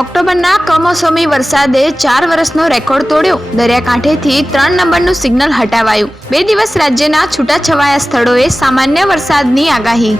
ઓક્ટોબરના કમોસમી વરસાદે ચાર વર્ષનો રેકોર્ડ તોડ્યો. દરિયાકાંઠેથી ત્રણ નંબરનું સિગ્નલ હટાવાયું. બે દિવસ રાજ્યના છૂટાછવાયા સ્થળોએ સામાન્ય વરસાદની આગાહી.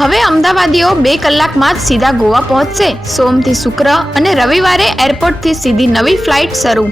હવે અમદાવાદીઓ બે કલાકમાં જ સીધા ગોવા પહોંચશે. સોમથી શુક્ર અને રવિવારે એરપોર્ટથી સીધી નવી ફ્લાઇટ શરૂ.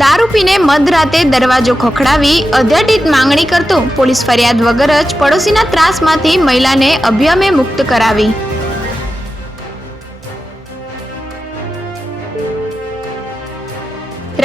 દારૂ પીને મધરાતે દરવાજો ખખડાવી અધ્યાટિત માંગણી કરતો પોલીસ ફરિયાદ વગર જ પડોશીના ત્રાસમાંથી મહિલાને અભ્યમે મુક્ત કરાવી.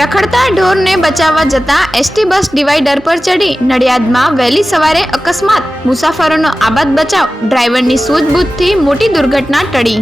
રખડતા ઢોરને બચાવવા જતા એસટી બસ ડિવાઈડર પર ચડી નડિયાદમાં વહેલી સવારે અકસ્માત. મુસાફરોનો આબાદ બચાવ, ડ્રાઈવરની સૂઝબૂઝથી મોટી દુર્ઘટના ટળી.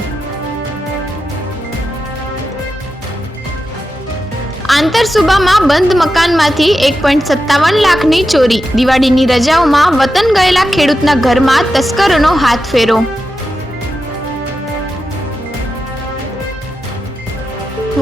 આંતરસુબામાં બંધ મકાનમાંથી એક પોઈન્ટ સત્તાવન લાખની ચોરી. દિવાળીની રજાઓમાં વતન ગયેલા ખેડૂતના ઘરમાં તસ્કરોનો હાથ ફેરો.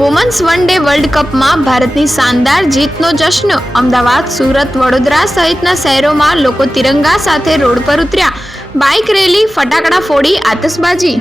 વુમન્સ વન ડે વર્લ્ડ કપમાં ભારતની શાનદાર જીતનો જશ્ન. અમદાવાદ, સુરત, વડોદરા સહિતના શહેરોમાં લોકો તિરંગા સાથે રોડ પર ઉતર્યા. બાઇક રેલી, ફટાકડા ફોડી, આતશબાજી.